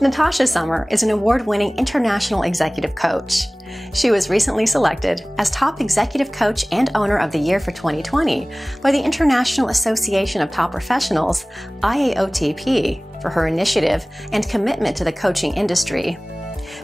Natacha Sommer is an award winning international executive coach. She was recently selected as Top Executive Coach and Owner of the Year for 2020 by the International Association of Top Professionals, IAOTP, for her initiative and commitment to the coaching industry.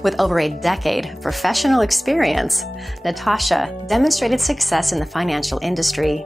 With over a decade of professional experience, Natacha demonstrated success in the financial industry.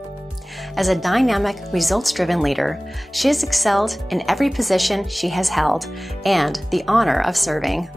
As a dynamic, results driven leader, she has excelled in every position she has held and the honor of serving.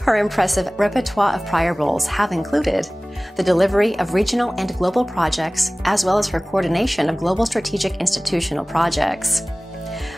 Her impressive repertoire of prior roles have included the delivery of regional and global projects, as well as her coordination of global strategic institutional projects.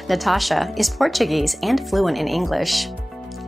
Natacha is Portuguese and fluent in English.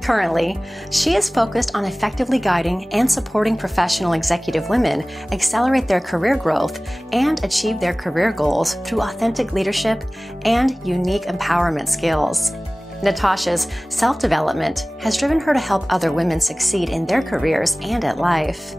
Currently, she is focused on effectively guiding and supporting professional executive women accelerate their career growth and achieve their career goals through authentic leadership and unique empowerment skills. Natacha's self development has driven her to help other women succeed in their careers and at life.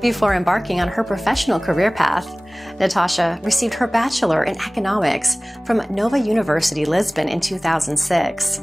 Before embarking on her professional career path, Natacha received her bachelor in economics from Nova University Lisbon in 2006.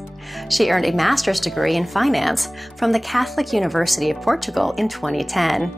She earned a master's degree in finance from the Catholic University of Portugal in 2010.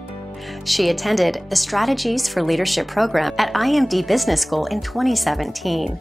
She attended the Strategies for Leadership program at IMD Business School in 2017.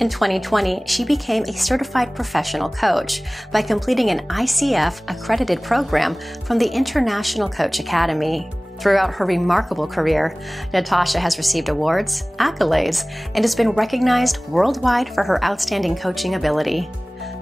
In 2020, she became a certified professional coach by completing an ICF accredited program from the International Coach Academy. Throughout her remarkable career, Natacha has received awards, accolades, and has been recognized worldwide for her outstanding coaching ability.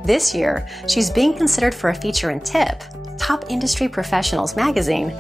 This year, she's being considered for a feature in TIP, Top Industry Professionals magazine,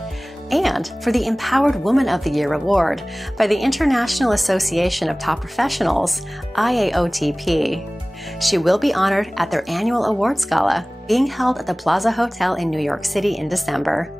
and for the Empowered Woman of the Year award by the International Association of Top Professionals, IAOTP. She will be honored at their annual awards gala being held at the Plaza Hotel in New York City in December.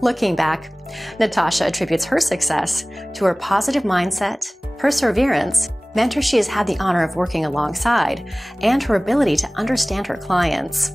Looking back, Natacha attributes her success to her positive mindset, perseverance, mentors she has had the honor of working alongside, and her ability to understand her clients.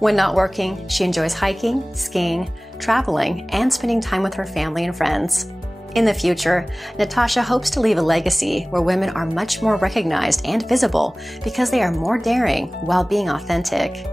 When not working, she enjoys hiking, skiing, traveling, and spending time with her family and friends. In the future, Natacha hopes to leave a legacy where women are much more recognized and visible because they are more daring while being authentic.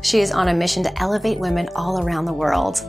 She is on a mission to elevate women all around the world.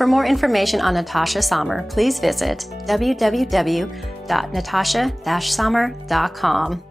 For more information on Natacha Sommer, please visit www.natacha-sommer.com.